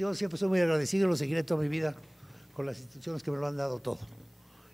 yo siempre soy muy agradecido y lo seguiré toda mi vida con las instituciones que me lo han dado todo.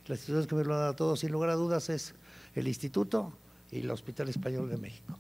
Las instituciones que me lo han dado todo, sin lugar a dudas, es el Instituto y el Hospital Español de México.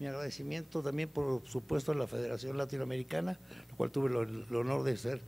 Mi agradecimiento también, por supuesto, a la Federación Latinoamericana, lo cual tuve el honor de ser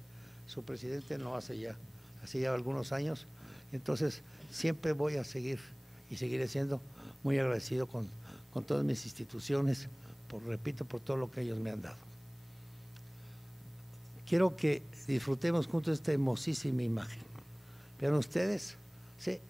su presidente no hace ya, hace ya algunos años. Entonces, siempre voy a seguir y seguiré siendo muy agradecido con, con todas mis instituciones, por, repito, por todo lo que ellos me han dado. Quiero que disfrutemos juntos esta hermosísima imagen. Vean ustedes, sí,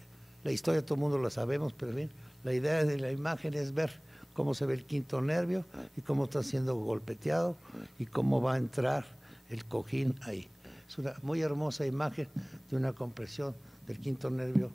la historia todo el mundo la sabemos, pero bien, la idea de la imagen es ver cómo se ve el quinto nervio y cómo está siendo golpeteado y cómo va a entrar el cojín ahí. Es una muy hermosa imagen de una compresión del quinto nervio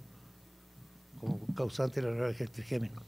como causante de la neuralgia trigémino.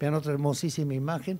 Vean otra hermosísima imagen,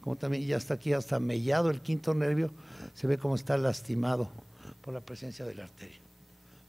como también ya está aquí hasta mellado el quinto nervio, se ve cómo está lastimado por la presencia de la arteria.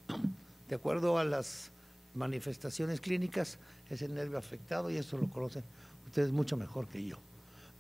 De acuerdo a las manifestaciones clínicas, es el nervio afectado y eso lo conocen ustedes mucho mejor que yo.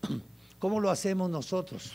¿Cómo lo hacemos nosotros?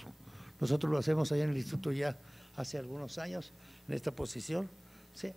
Nosotros lo hacemos allá en el instituto ya hace algunos años, en esta posición. Sí,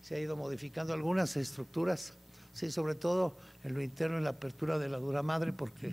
se ha ido modificando algunas estructuras, sí, sobre todo en lo interno, en la apertura de la dura madre, porque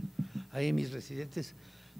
ahí mis residentes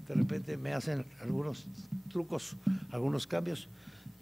de repente me hacen algunos trucos, algunos cambios.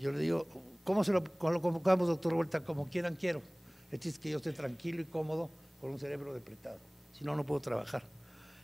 Yo le digo, ¿cómo se lo, convocamos, doctor Vuelta? Como quieran, quiero. El es que yo esté tranquilo y cómodo con un cerebro depletado. Si no, no puedo trabajar.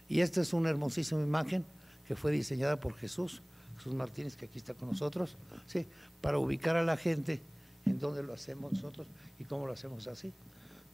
Y esta es una hermosísima imagen que fue diseñada por Jesús, Jesús Martínez, que aquí está con nosotros, ¿sí? para ubicar a la gente en dónde lo hacemos nosotros y cómo lo hacemos así.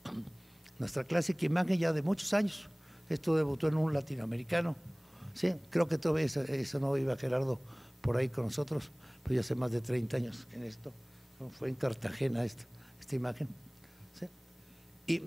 Nuestra clásica imagen ya de muchos años, esto debutó en un latinoamericano, ¿sí? creo que todavía eso, no iba Gerardo por ahí con nosotros, pero ya hace más de 30 años en esto, fue en Cartagena esta, imagen. Y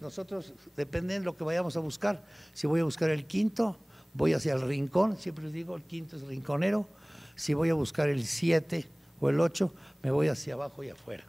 nosotros, depende de lo que vayamos a buscar, si voy a buscar el quinto, voy hacia el rincón, siempre les digo, el quinto es rinconero, si voy a buscar el siete o el ocho, me voy hacia abajo y afuera.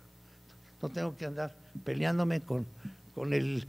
No tengo que andar peleándome con el,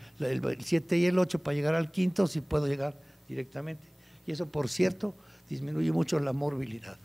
siete y el ocho para llegar al quinto, si puedo llegar directamente. Y eso, por cierto, disminuye mucho la morbilidad.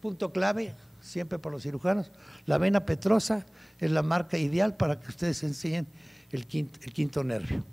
Punto clave, siempre para los cirujanos, la vena petrosa es la marca ideal para que ustedes enseñen el quinto, nervio.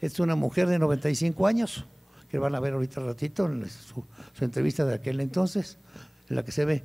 Es una mujer de 95 años, que van a ver ahorita ratito en su, entrevista de aquel entonces, en la que se ve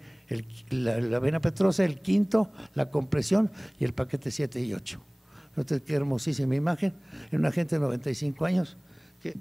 la, vena petrosa, el quinto, la compresión y el paquete 7 y 8. Entonces, qué hermosísima imagen, en una gente de 95 años que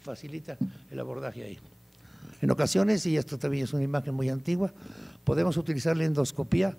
facilita el abordaje ahí. En ocasiones, y esto también es una imagen muy antigua, podemos utilizar la endoscopía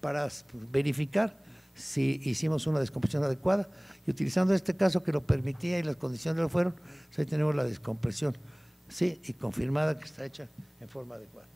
para verificar si hicimos una descompresión adecuada y utilizando este caso que lo permitía y las condiciones lo fueron, pues ahí tenemos la descompresión, sí, y confirmada que está hecha en forma adecuada.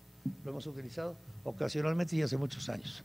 Lo hemos utilizado ocasionalmente y hace muchos años.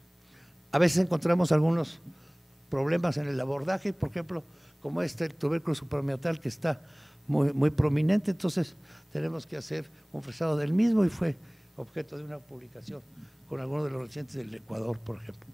A veces encontramos algunos problemas en el abordaje, por ejemplo, como este el tubérculo suprameatal que está muy prominente, entonces tenemos que hacer un fresado del mismo y fue objeto de una publicación con algunos de los recientes del Ecuador, por ejemplo.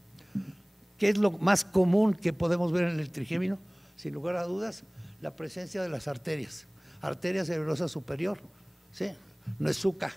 ¿Qué es lo más común que podemos ver en el trigémino? Sin lugar a dudas, la presencia de las arterias. Arteria cerebrosa superior, ¿sí? No es suca.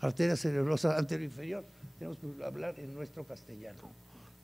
Arteria cerebrosa anterior-inferior. Tenemos que hablar en nuestro castellano.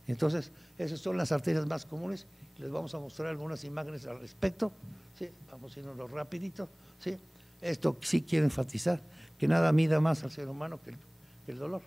Entonces, esas son las arterias más comunes. Les vamos a mostrar algunas imágenes al respecto. ¿sí? Vamos a irnos rapidito. ¿sí? Esto sí quiero enfatizar, que nada mida más al ser humano que el dolor.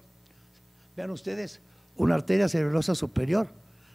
Vean ustedes, una arteria cerebrosa superior,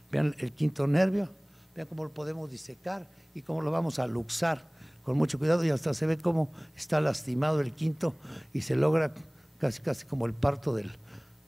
vean el quinto nervio, vean cómo lo podemos disecar y cómo lo vamos a luxar con mucho cuidado y hasta se ve cómo está lastimado el quinto y se logra casi casi como el parto de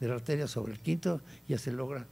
la arteria sobre el quinto ya se logra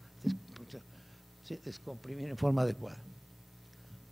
descomprimir en forma adecuada.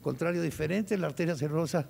Contrario diferente, la arteria cerebrosa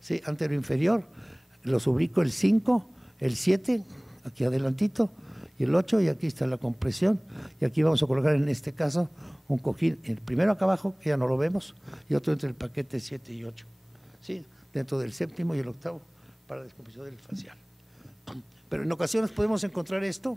¿sí? inferior los ubico el 5, el 7, aquí adelantito, y el 8 y aquí está la compresión y aquí vamos a colocar en este caso un cojín, el primero acá abajo, que ya no lo vemos, y otro entre el paquete 7 y 8, ¿sí? dentro del séptimo y el octavo para la descompresión del facial. Pero en ocasiones podemos encontrar esto,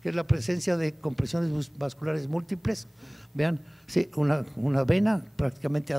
que es la presencia de compresiones vasculares múltiples. Vean, sí, una, una vena prácticamente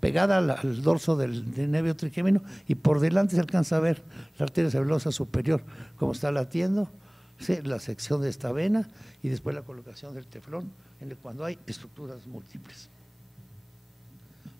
pegada al, dorso del, nervio trigémino y por delante se alcanza a ver la arteria cerebrosa superior, como está latiendo, la sección de esta vena y después la colocación del teflón en cuando hay estructuras múltiples.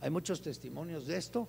Hay muchos testimonios de esto.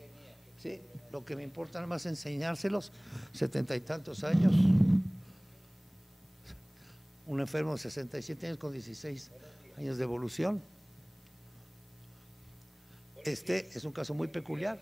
¿sí? Lo que me importa más enseñárselos, setenta y tantos años, un enfermo de 67 años con 16 años de evolución. Este es un caso muy peculiar.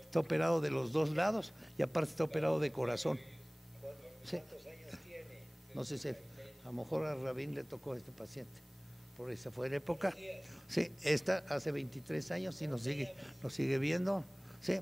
Está operado de los dos lados y aparte está operado de corazón. No sé si a lo mejor a Rabín le tocó a este paciente. Por esa fue la época. Sí, esta hace 23 años y nos sigue, nos sigue viendo. Sí.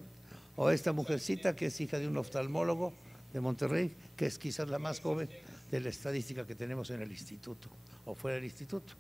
O esta mujercita que es hija de un oftalmólogo de Monterrey, que es quizás la más joven de la estadística que tenemos en el instituto o fuera del instituto.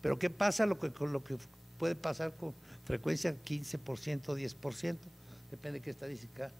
Pero ¿qué pasa con lo que puede pasar con frecuencia 15%, 10%? Depende de qué estadística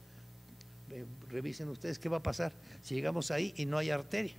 eh, revisen ustedes qué va a pasar si llegamos ahí y no hay arteria.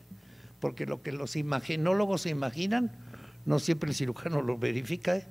Porque lo que los imaginólogos se imaginan, no siempre el cirujano lo verifica, ¿eh?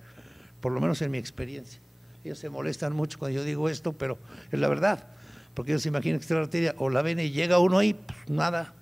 por lo menos en mi experiencia. Ellos se molestan mucho cuando yo digo esto, pero es la verdad. Porque ellos se imaginan que está la arteria o la ven y llega uno ahí, pues nada,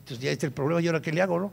entonces ya está el problema, ¿y ahora qué le hago, no?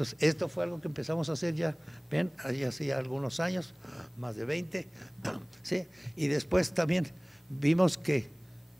Entonces, esto fue algo que empezamos a hacer ya, ven, hace ya algunos años, más de 20, ¿sí? Y después también vimos que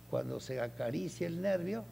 cuando se acaricia el nervio,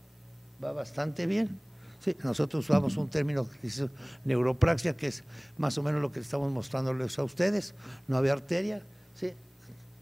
va bastante bien. Sí, nosotros usamos un término que dice neuropraxia, que es más o menos lo que estamos mostrándoles a ustedes. No había arteria, ¿sí?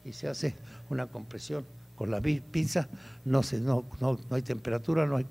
y se hace una compresión con la pinza, no, se, no, no, no hay temperatura, no hay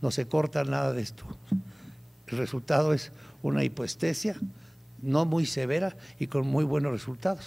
no se corta nada de esto. El resultado es una hipoestesia no muy severa y con muy buenos resultados.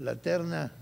La eterna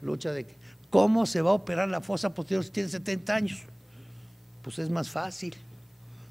lucha de cómo se va a operar la fosa posterior si tiene 70 años. Pues es más fácil.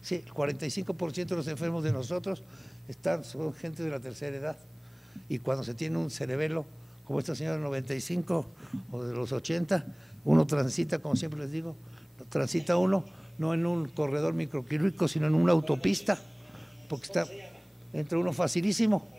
Sí, el 45% de los enfermos de nosotros están, son gente de la tercera edad. Y cuando se tiene un cerebelo como esta señora de 95 o de los 80, uno transita, como siempre les digo, transita uno no en un corredor microquirúrgico, sino en una autopista, porque está, entra uno facilísimo.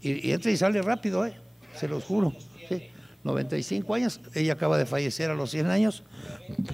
Y, entra y sale rápido, ¿eh? se los juro. 95 años, ella acaba de fallecer a los 100 años,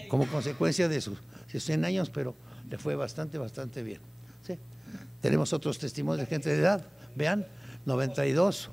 como consecuencia de sus 100 años, pero le fue bastante, bastante bien. Tenemos otros testimonios de gente de edad, vean, 92,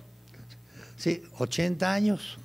¿sí? 80 años,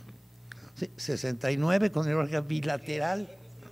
69 con neuralgia bilateral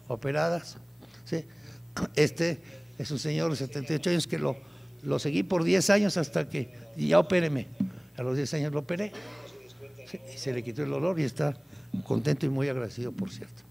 operadas. ¿sí? Este es un señor de 78 años que lo, lo seguí por 10 años hasta que ya opéreme. A los 10 años lo operé. y se le quitó el dolor y está contento y muy agradecido, por cierto.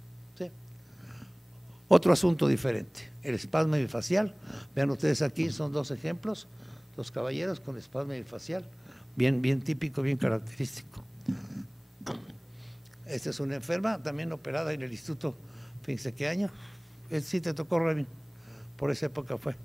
Otro asunto diferente, el espasmo bifacial. Vean ustedes aquí, son dos ejemplos, dos caballeros con espasmo bifacial, bien, bien típico, bien característico. Esta es una enferma, también operada en el Instituto, fíjense qué año, eh, sí te tocó, Revin, por esa época fue,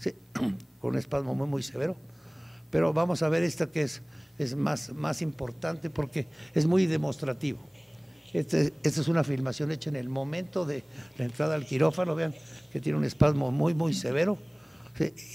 sí, con un espasmo muy, muy severo. Pero vamos a ver esta que es, es más, más importante porque es muy demostrativo. Este, esta es una filmación hecha en el momento de la entrada al quirófano, vean que tiene un espasmo muy, muy severo.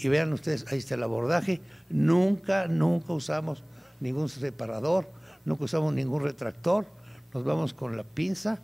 y vean ustedes, ahí está el abordaje. Nunca, nunca usamos ningún separador, nunca usamos ningún retractor. Nos vamos con la pinza,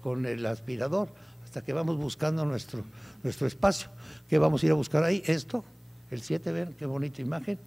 con el aspirador hasta que vamos buscando nuestro, nuestro espacio. ¿Qué vamos a ir a buscar ahí? Esto, el 7, ven, qué bonita imagen.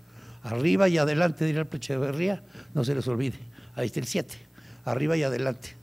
Arriba y adelante, dirá el Pecheverría, no se les olvide. Ahí está el 7, arriba y adelante.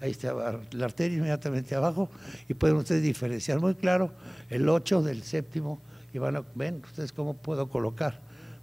Ahí está la arteria inmediatamente abajo y pueden ustedes diferenciar muy claro el 8 del séptimo y van a ven ustedes cómo puedo colocar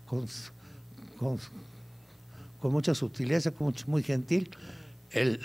con, con, con mucha sutileza, con muy gentil, el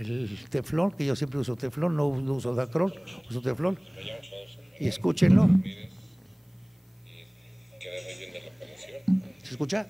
el teflón, que yo siempre uso teflón, no, uso dacrol, uso teflón. Y escúchenlo. ¿Se escucha?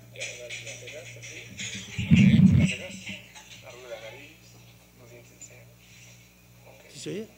¿Sí se oye?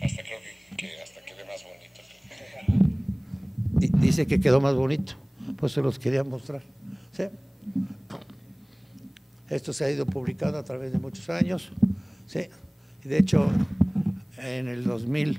Hasta creo que, hasta quede más bonito. Dice que quedó más bonito, pues se los quería mostrar. ¿Sí? Esto se ha ido publicando a través de muchos años. ¿sí? De hecho, en el 2000,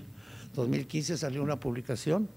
2015 salió una publicación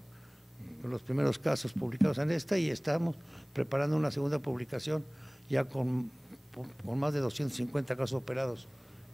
los primeros casos publicados en esta y estamos preparando una segunda publicación ya con, con más de 250 casos operados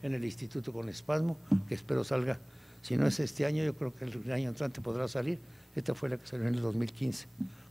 en el instituto con espasmo, que espero salga. Si no es este año, yo creo que el año entrante podrá salir. Esta fue la que salió en el 2015,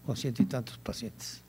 con ciento y tantos pacientes.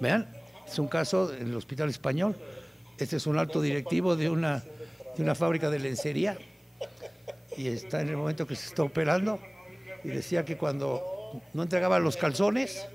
Vean, es un caso en el Hospital Español. Este es un alto directivo de una, de una fábrica de lencería y está en el momento que se está operando y decía que cuando no entregaba los calzones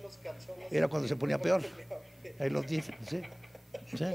era cuando se ponía peor. Ahí lo dice, ¿sí? ¿Sí?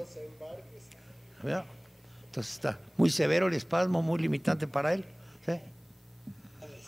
Entonces está muy severo el espasmo, muy limitante para él.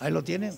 Ahí lo tienen.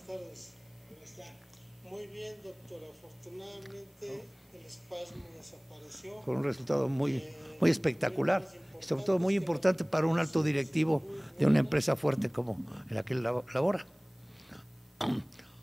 Muy bien, doctor. Afortunadamente el espasmo desapareció. Con un resultado muy, muy espectacular. Sobre todo muy importante para un alto directivo de una empresa fuerte como en la que él labora.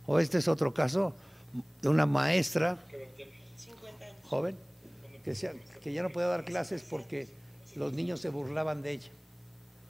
O este es otro caso de una maestra joven que, sea, que ya no puede dar clases porque los niños se burlaban de ella.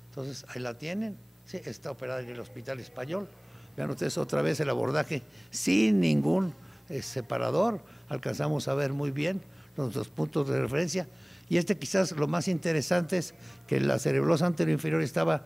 Entonces, ahí la tienen, está operada en el Hospital Español. Vean ustedes otra vez el abordaje sin ningún eh, separador. Alcanzamos a ver muy bien dos puntos de referencia. Y este quizás lo más interesante es que la cerebrosa anterior inferior estaba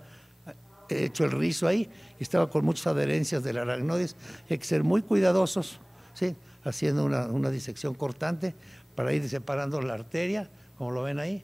hecho el rizo ahí, y estaba con muchas adherencias del aracnoides. Hay que ser muy cuidadosos, ¿sí? haciendo una, una disección cortante para ir separando la arteria, como lo ven ahí,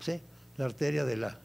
¿sí? la arteria de la,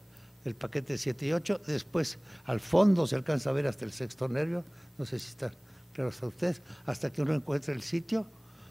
del paquete 7 y 8. Después, al fondo se alcanza a ver hasta el sexto nervio, no sé si está claro hasta ustedes, hasta que uno encuentra el sitio.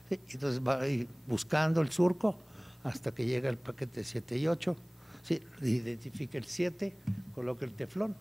Entonces va a ir buscando el surco hasta que llega el paquete 7 y 8. ¿sí? Identifica el 7, coloca el teflón.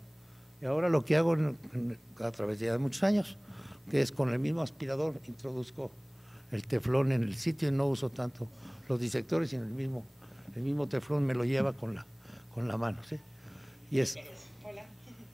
Y ahora lo que hago a través de muchos años, que es con el mismo aspirador, introduzco el teflón en el sitio y no uso tanto los disectores, sino el mismo el mismo teflón me lo lleva con la, con la mano, ¿sí? Y es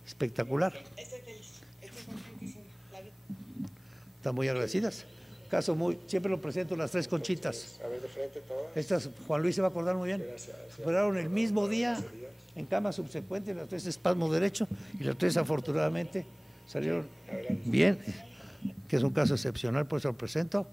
espectacular. Están muy agradecidas. Caso muy, siempre lo presento las tres conchitas. Estas, Juan Luis se va a acordar muy bien. Se operaron el mismo día en cama subsecuente, las tres espasmos derecho y las tres afortunadamente salieron bien, que es un caso excepcional, por eso lo presento.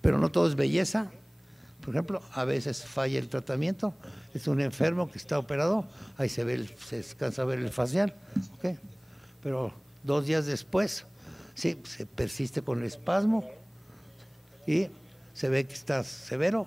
Pero no todo es belleza, por ejemplo, a veces falla el tratamiento, es un enfermo que está operado, ahí se ve, se descansa a ver el facial, pero dos días después, sí, se persiste con el espasmo y se ve que está severo,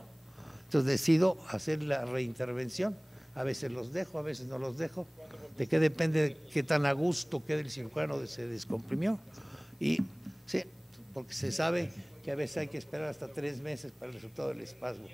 entonces decido hacer la reintervención, a veces los dejo, a veces no los dejo, de qué depende de qué tan a gusto quede el cirujano se descomprimió, y sí, porque se sabe que a veces hay que esperar hasta tres meses para el resultado del espasmo.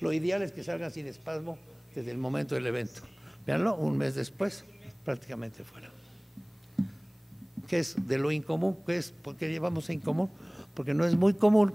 Lo ideal es que salgan sin espasmo desde el momento del evento. Veanlo, un mes después, prácticamente fuera. ¿Qué es de lo incomún? ¿Qué es? ¿Por qué llevamos a incomún? Porque no es muy común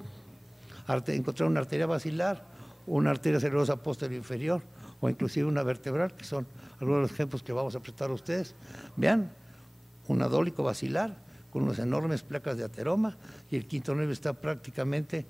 encontrar una arteria basilar, una arteria cerebrosa posterior inferior o inclusive una vertebral, que son algunos de los ejemplos que vamos a prestar a ustedes. Vean, un adólico basilar, con unas enormes placas de ateroma y el quinto nervio está prácticamente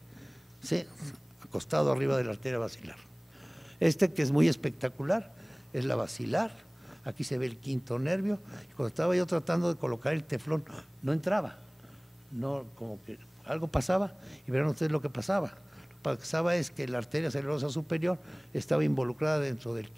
acostado arriba de la arteria basilar. Este que es muy espectacular es la basilar. Aquí se ve el quinto nervio. Y cuando estaba yo tratando de colocar el teflón, no entraba. No, como que algo pasaba y verán ustedes lo que pasaba. Lo que pasaba es que la arteria cerebrosa superior estaba involucrada dentro del,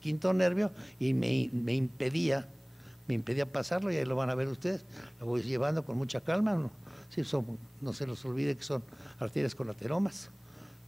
quinto nervio y me, impedía me impedía pasarlo y ahí lo van a ver ustedes. Lo voy llevando con mucha calma. No, son, no se los olvide que son arterias con ateromas.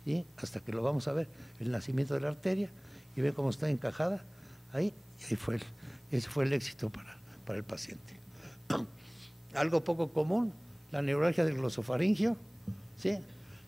y Hasta que lo vamos a ver, el nacimiento de la arteria y ve cómo está encajada ahí. Y ahí fue el, ese fue el éxito para, para el paciente. Algo poco común, la neuralgia del glosofaringio, ¿sí?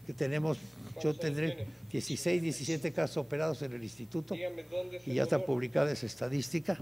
que tenemos, yo tendré 16, 17 casos operados en el instituto y ya está publicada esa estadística.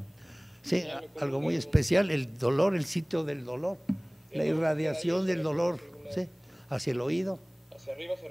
Sí, algo muy especial, el dolor, el sitio del dolor, la irradiación del dolor, ¿sí? hacia el oído.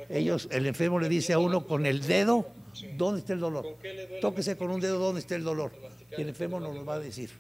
Ellos, el enfermo le dice a uno con el dedo, ¿dónde está el dolor? Tóquese con un dedo dónde está el dolor. Y el enfermo nos lo va a decir.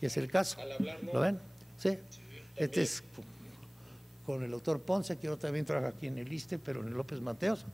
Y es el caso. ¿Lo ven? Sí. Este es con el doctor Ponce, que yo también trabaja aquí en el ISTE, pero en el López Mateos.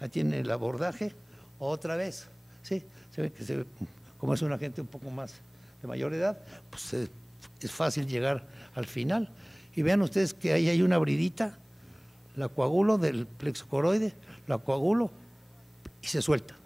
Ahí tiene el abordaje otra vez. Sí, se ve que se ve, como es una gente un poco más de mayor edad, pues es fácil llegar al final. Y vean ustedes que ahí hay una abridita, la coagulo del plexo coroide, la coagulo y se suelta.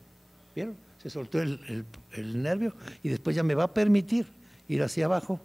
¿Vieron? Se soltó el- el nervio y después ya me va a permitir ir hacia abajo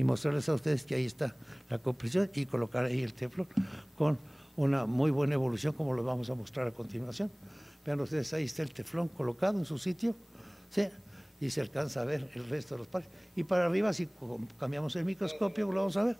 y mostrarles a ustedes que ahí está la compresión y colocar ahí el teflón con una muy buena evolución como lo vamos a mostrar a continuación. Vean ustedes, ahí está el teflón colocado en su sitio, ¿sí? y se alcanza a ver el resto de los parches. Y para arriba, si cambiamos el microscopio, lo vamos a ver.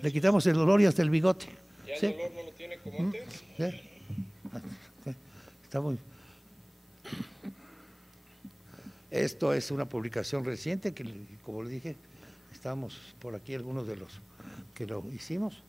Le quitamos el dolor y hasta el bigote. Ya el dolor no lo tiene como antes. Sí. Sí. Está muy. Esto es una publicación reciente que, como le dije, estamos por aquí algunos de los que lo hicimos.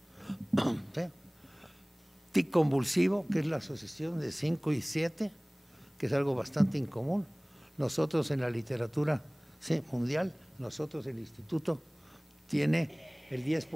Sí. TIC convulsivo, que es la asociación de 5 y 7, que es algo bastante incomún. Nosotros en la literatura sí, mundial, nosotros el instituto tiene el 10%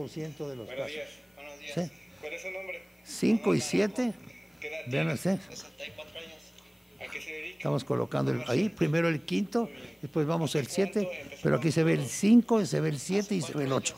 de los Buenos casos. días. Buenos días. Sí. ¿Cuál es su nombre? 5 y 7, ¿Qué edad vean ustedes. 64 años. Estamos colocando el- ahí, primero el quinto, después vamos el 7, pero aquí se ve el 5, se ve el 7 y se ve el 8.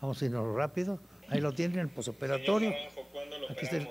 Vamos a irnos rápido. Ahí lo tienen el posoperatorio. Naranjo, ¿Cuándo lo Aquí está, el-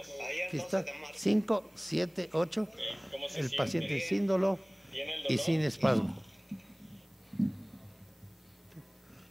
aquí está 5, 7, 8. ¿Cómo se El paciente sin dolor ¿Tiene el y sin espasmo.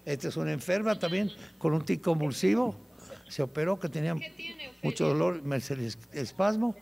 Esta es una enferma también con un tic convulsivo. Se operó que tenía mucho dolor, espasmo.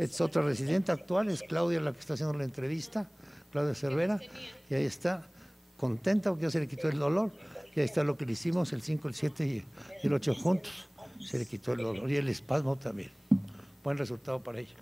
Es otra residente actual, es Claudia la que está haciendo la entrevista, Claudia Cervera. Y ahí está, contenta porque ya se le quitó el dolor. Y ahí está lo que le hicimos, el 5, el 7 y el 8 juntos. Se le quitó el dolor y el espasmo también. Buen resultado para ella.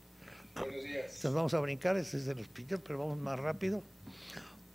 Buenos días. Entonces vamos a brincar, este es el hospital, pero vamos más rápido.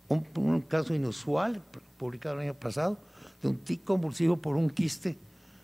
Un, un caso inusual, publicado el año pasado, de un tic convulsivo por un quiste,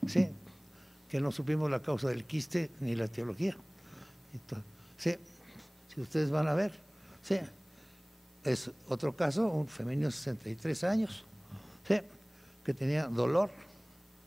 ¿sí? que no supimos la causa del quiste ni la etiología. Sí, si ustedes van a ver, sí, es otro caso, un femenino de 63 años, sí, que tenía dolor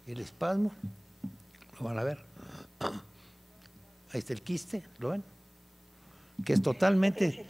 y el espasmo, lo van a ver. Ahí está el quiste, ¿lo ven? que es totalmente,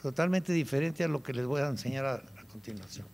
totalmente diferente a lo que les voy a enseñar a, continuación.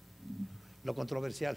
Lo controversial,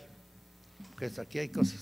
que aquí hay cosas.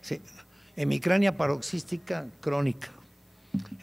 Sí, hemicrania paroxística crónica.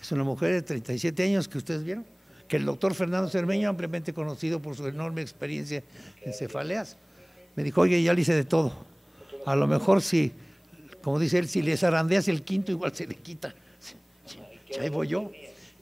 Es una mujer de 37 años que ustedes vieron, que el doctor Fernando Cermeño, ampliamente conocido por su enorme experiencia en cefaleas, me dijo, oye, ya le hice de todo. A lo mejor si, como dice él, si le zarandeas el quinto, igual se le quita. Ahí voy yo.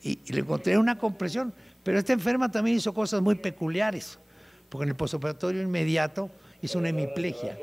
Y, y le encontré una compresión. Pero esta enferma también hizo cosas muy peculiares, porque en el postoperatorio inmediato hizo una hemiplegia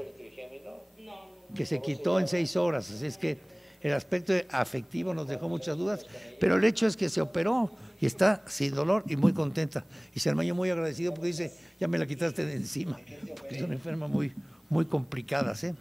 que se quitó en seis horas. Así es que el aspecto afectivo nos dejó muchas dudas, pero el hecho es que se operó y está sin dolor y muy contenta. Y Cermeño muy agradecido porque dice, ya me la quitaste de encima, porque es una enferma muy, muy complicada. ¿sí?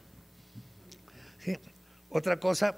Otra cosa,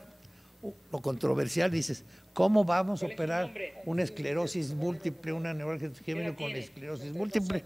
lo controversial, dices, ¿cómo vamos a operar una esclerosis múltiple, una neuralgia trigémino con esclerosis múltiple?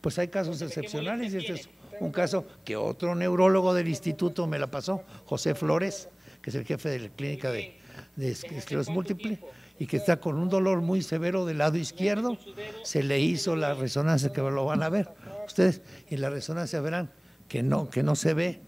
Pues hay casos excepcionales y este es un caso que otro neurólogo del instituto me la pasó, José Flores, que es el jefe de la clínica de, de esclerosis múltiple y que está con un dolor muy severo del lado izquierdo, se le hizo la resonancia que lo van a ver ustedes y la resonancia verán que no que no se ve,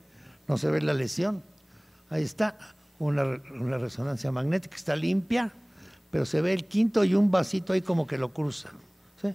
no se ve la lesión. Ahí está una, una resonancia magnética, está limpia, pero se ve el quinto y un vasito ahí como que lo cruza. ¿sí?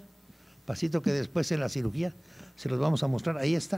Vasito que después en la cirugía se los vamos a mostrar. Ahí está.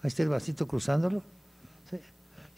Ahí está el vasito cruzándolo.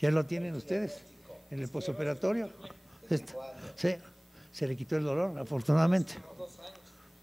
¿Sí? Ya lo tienen ustedes en el postoperatorio. Está. Sí, se le quitó el dolor, afortunadamente.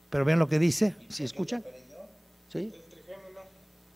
Pero vean lo que dice, si escuchan. ¿Sí?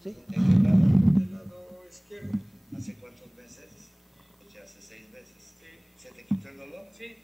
¿Sí? Del lado izquierdo. ¿Hace cuántos meses? Ya hace seis meses. ¿Se te quitó el dolor? Sí,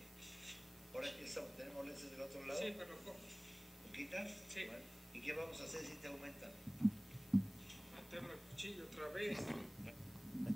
Ahora estamos- tenemos lentes del otro lado. sí, pero. ¿Lo quitas? Sí. ¿Y qué vamos a hacer si te aumentan? meterme el cuchillo otra vez.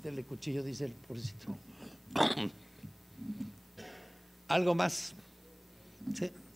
Meterle cuchillo, dice el pobrecito. Algo más.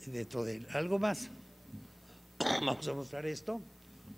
Dentro de él. Algo más. Vamos a mostrar esto.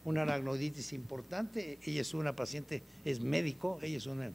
Una aracnoiditis importante. Ella es una paciente, es médico, ella es una,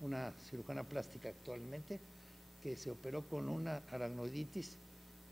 una cirujana plástica actualmente, que se operó con una aracnoiditis,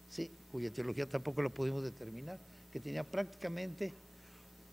sí, cuya etiología tampoco lo pudimos determinar, que tenía prácticamente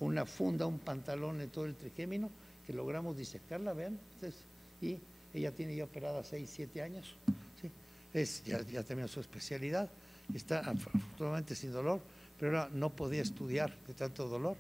una funda, un pantalón en todo el trigémino, que logramos disectarla, vean, y ella tiene ya operada 6, 7 años, ¿sí? es, ya, ya terminó su especialidad, está afortunadamente sin dolor, pero no podía estudiar de tanto dolor.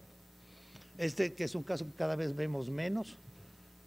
Este que es un caso que cada vez vemos menos,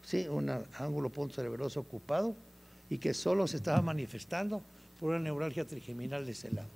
sí, un ángulo punto cerebroso ocupado y que solo se estaba manifestando por una neuralgia trigeminal de ese lado.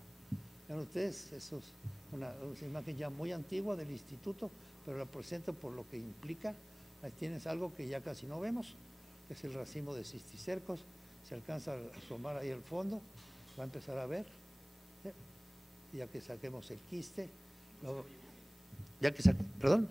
Vean ustedes, eso es una imagen ya muy antigua del instituto, pero la presento por lo que implica. Ahí tienes algo que ya casi no vemos, que es el racimo de cisticercos. Se alcanza a asomar ahí al fondo, va a empezar a ver. ¿sí? Ya que saquemos el quiste, ya que sa- perdón,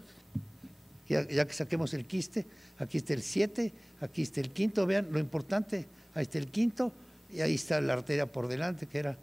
ya, que saquemos el quiste, aquí está el 7, aquí está el quinto, vean lo importante, ahí está el quinto y ahí está la arteria por delante, que era,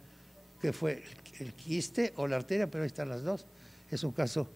que fue el quiste o la arteria, pero ahí están las dos. Es un caso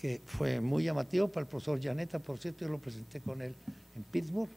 que fue muy llamativo para el profesor Llaneta, por cierto, yo lo presenté con él en Pittsburgh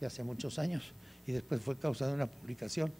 ya hace muchos años y después fue causa de una publicación,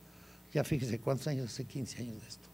ya fíjese cuántos años, hace 15 años de esto.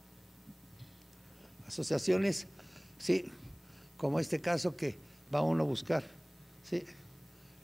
Asociaciones, sí, como este caso que va uno a buscar, sí,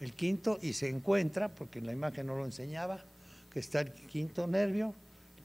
el quinto y se encuentra, porque en la imagen no lo enseñaba, que está el quinto nervio,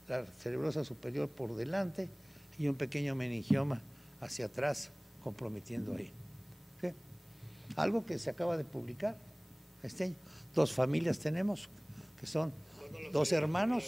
la cerebrosa superior por delante y un pequeño meningioma hacia atrás comprometiendo ahí. Algo que se acaba de publicar este año. Dos familias tenemos, que son dos hermanos,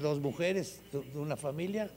dos mujeres de una familia.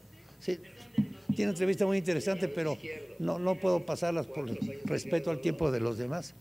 Tiene entrevista muy interesante, pero no, no puedo pasarlas por respeto al tiempo de los demás.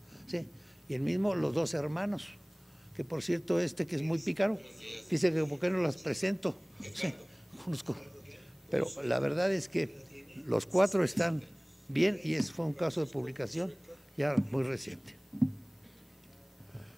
Y el mismo, los dos hermanos, que por cierto este que es muy pícaro, dice que por qué no las presento. Sí. Pero la verdad es que los cuatro están bien y ese fue un caso de publicación ya muy reciente.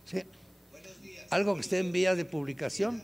Sí. Algo que esté en vías de publicación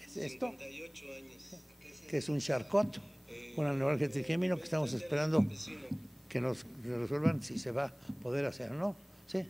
es esto, que es un charcot, una neuralgia trigémino que estamos esperando que nos resuelvan si se va a poder hacer o no. ¿sí?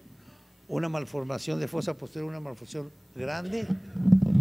Una malformación de fosa posterior, una malformación grande,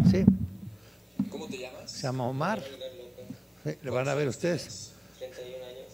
¿sí? ¿Cómo te llamas? se llama Omar. Sí, Le van a ver ustedes. 31 años,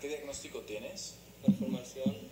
¿Qué diagnóstico tienes? malformación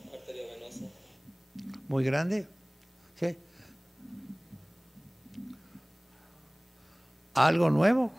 muy grande. ¿sí? Algo nuevo,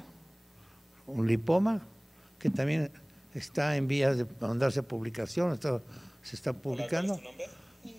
un lipoma, que también está en vías de mandarse publicación, se está publicando.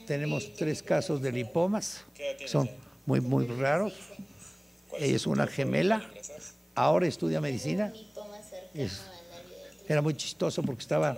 Tenemos tres casos de lipomas, ¿Qué edad tienes son muy, muy raros. Ella es una gemela, ahora estudia medicina. Era muy chistoso porque estaba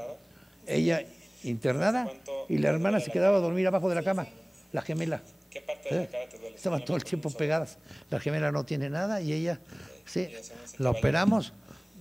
ella internada y la hermana se quedaba a dormir abajo de la cama, la gemela. ¿Qué parte de la cara te duele? Estaban todo el tiempo pegadas. La gemela no tiene nada y ella, sí, la operamos,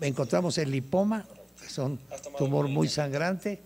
encontramos el lipoma, que es un tumor muy sangrante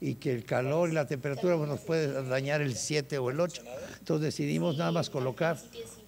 y que el calor y la temperatura pues, nos puede dañar el 7 o el 8. Entonces decidimos nada más colocar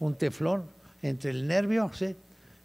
un teflón entre el nervio, ¿sí?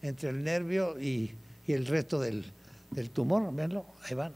entre el nervio y, y el resto del, del tumor, véanlo, ahí van.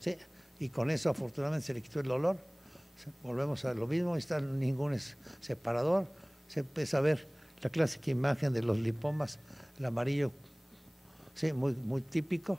¿sí? Y con eso afortunadamente se le quitó el dolor. Volvemos a lo mismo, está ningún separador. Se empieza a ver la clásica imagen de los lipomas, el amarillo, sí, muy, muy típico.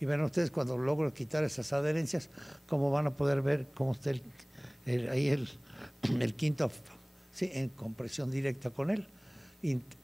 Y ven ustedes cuando logro quitar esas adherencias, cómo van a poder ver cómo está el, ahí el, el quinto, sí, en compresión directa con él.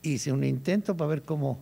Hice un intento para ver cómo,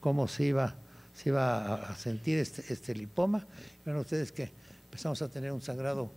cómo se iba, se iba a- a sentir este, este lipoma. Ven ustedes que empezamos a tener un sangrado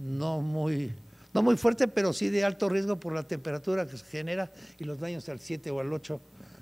no muy, no muy fuerte, pero sí de alto riesgo por la temperatura que se genera y los daños al 7 o al 8,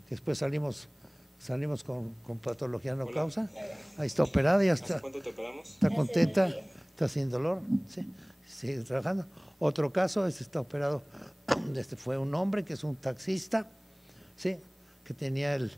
que después salimos, salimos con, con patología no causa. Ahí está operada, ya está, ¿Cuánto te operamos? está contenta, está sin dolor, sí, sigue trabajando. Otro caso, este está operado, este fue un hombre que es un taxista, sí, que tenía el,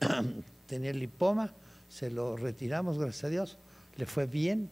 tenía el lipoma, se lo retiramos, gracias a Dios, le fue bien,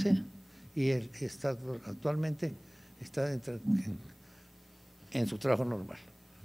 sí, y él está actualmente está en, en su trabajo normal.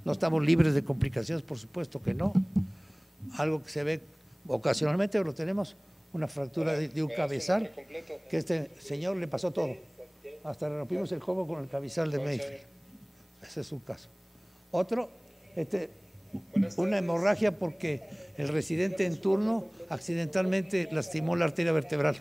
No estamos libres de complicaciones, por supuesto que no. Algo que se ve ocasionalmente, pero tenemos una fractura de, de un cabezal, que este señor le pasó todo. Hasta le rompimos el codo con el cabezal de Mayfield. Ese es un caso. Otro, este, una hemorragia porque el residente en turno accidentalmente lastimó la arteria vertebral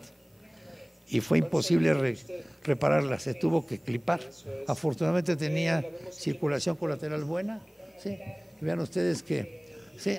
y fue imposible re- repararla, se tuvo que clipar. Afortunadamente tenía circulación colateral buena, ¿sí? Vean ustedes que, ¿sí?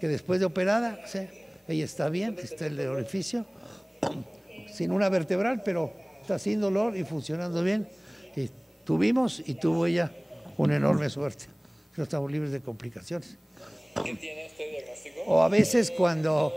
que después de operada, ¿sí? ella está bien, está el orificio, sin una vertebral, pero está sin dolor y funcionando bien. Y tuvimos y tuvo ella una enorme suerte. No estamos libres de complicaciones. ¿Qué tiene este diagnóstico? O a veces cuando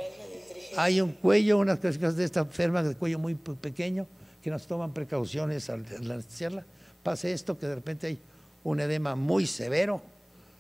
hay un cuello, unas cosas de esta enferma de cuello muy pe- pequeño, que nos toman precauciones al anestesiarla, pasa esto que de repente hay un edema muy severo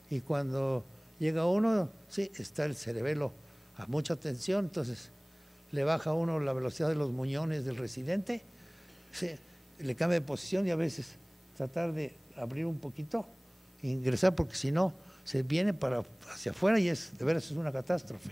y cuando llega uno, sí, está el cerebelo a mucha tensión, entonces le baja uno la velocidad de los muñones del residente, sí, le cambia de posición y a veces tratar de abrir un poquito, ingresar, porque si no, se viene para hacia afuera y es, de veras es una catástrofe.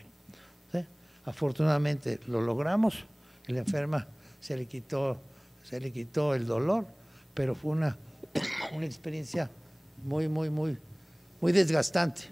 Afortunadamente lo logramos la enferma se le quitó, se le quitó el dolor, pero fue una, una experiencia muy, muy, muy, muy desgastante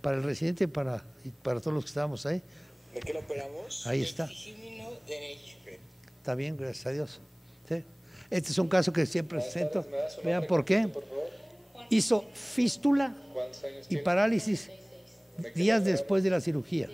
para el residente y para, y para todos los que estábamos ahí. ¿De qué lo operamos? Ahí está. Está bien, gracias a Dios. ¿sí? Este es un caso que siempre presento. Vean por qué. Hizo fístula y parálisis días después de la cirugía.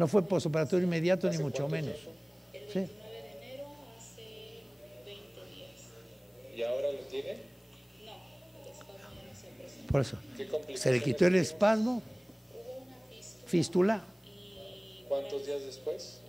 No fue posoperatorio inmediato ni mucho menos. ¿sí? ¿Y ahora lo tiene? Por eso. ¿Qué Se le quitó el espasmo, fístula, ¿Cuántos días después?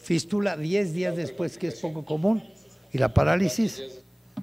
fístula 10 días después, que es poco común, y la parálisis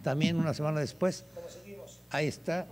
también una semana después. Ahí está,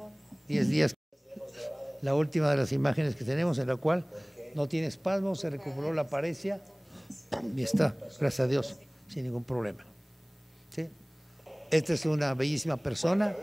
10 días. La última de las imágenes que tenemos, en la cual no tiene espasmo, se recuperó la parecia y está, gracias a Dios, sin ningún problema. ¿Sí? Esta es una bellísima persona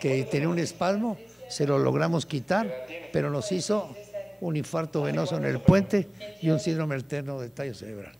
que tenía un espasmo, se lo logramos quitar, pero nos hizo un infarto venoso en el puente y un síndrome alterno de tallo cerebral.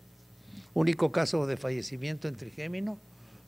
Único caso de fallecimiento en trigémino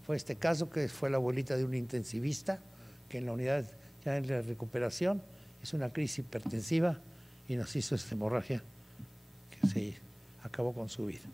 fue este caso, que fue la abuelita de un intensivista, que en la unidad ya en la recuperación es una crisis hipertensiva y nos hizo esta hemorragia que se acabó con su vida.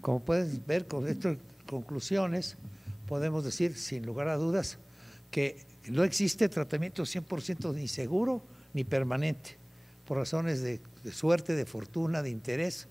Como puedes ver con estas conclusiones, podemos decir sin lugar a dudas que no existe tratamiento 100% ni seguro ni permanente, por razones de, suerte, de fortuna, de interés.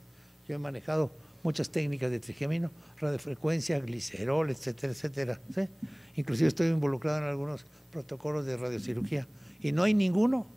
Yo he manejado muchas técnicas de trigémino, radiofrecuencia, glicerol, etcétera, etcétera. ¿sí? Inclusive estoy involucrado en algunos protocolos de radiocirugía y no hay ninguno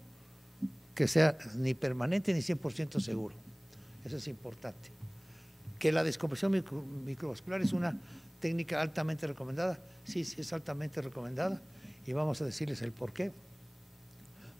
que sea ni permanente ni 100% seguro. Eso es importante. Que la descompresión micro- microvascular es una técnica altamente recomendada. Sí, sí, es altamente recomendada. Y vamos a decirles el por qué.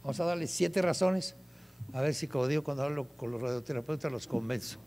Vamos a darles siete razones. A ver si, como digo, cuando hablo con los radioterapeutas los convenzo.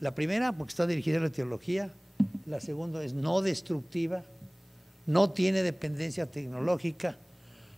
La primera, porque está dirigida a la teología. La segunda es no destructiva. No tiene dependencia tecnológica.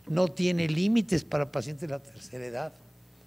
No tiene límites para pacientes de la tercera edad.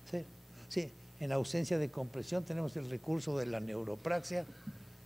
Sí, sí. En ausencia de compresión tenemos el recurso de la neuropraxia.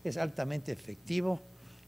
Es altamente efectivo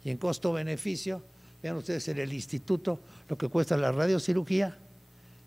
y en costo-beneficio, vean ustedes en el instituto lo que cuesta la radiocirugía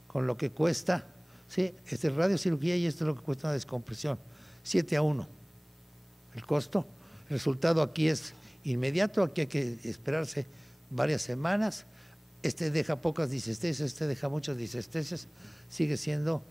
con lo que cuesta, sí, este es radiocirugía y esto es lo que cuesta una descompresión, 7 a 1 el costo. El resultado aquí es inmediato, aquí hay que esperarse varias semanas. Este deja pocas disestesias, este deja muchas disestesias, sigue siendo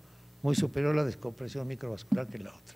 muy superior la descompresión microvascular que la otra.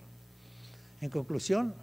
En conclusión,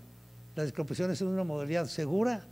la descompresión es una modalidad segura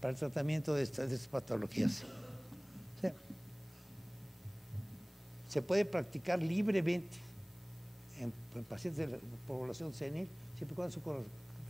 para el tratamiento de estas, patologías. Se puede practicar libremente en, en pacientes de la población senil, siempre y cuando su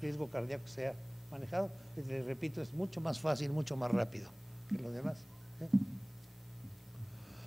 riesgo cardíaco sea manejado. Les repito, es mucho más fácil, mucho más rápido que los demás.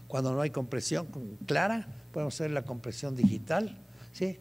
Cuando no hay compresión clara, podemos hacer la compresión digital, ¿sí?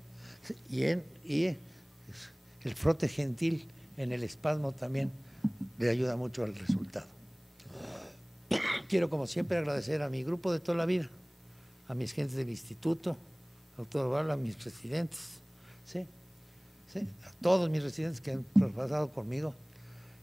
Y, el frote gentil en el espasmo también le ayuda mucho al resultado. Quiero, como siempre, agradecer a mi grupo de toda la vida, a mis gentes del instituto, al doctor a mis residentes, ¿sí? ¿sí? a todos mis residentes que han pasado conmigo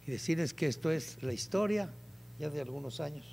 y decirles que esto es la historia ya de algunos años.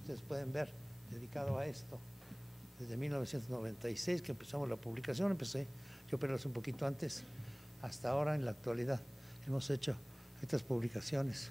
Ustedes pueden ver, dedicado a esto, desde 1996 que empezamos la publicación, empecé yo apenas un poquito antes, hasta ahora en la actualidad hemos hecho estas publicaciones.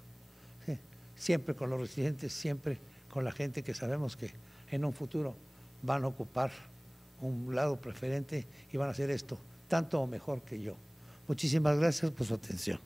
Siempre con los residentes, siempre con la gente que sabemos que en un futuro van a ocupar un lado preferente y van a hacer esto tanto o mejor que yo. Muchísimas gracias por su atención.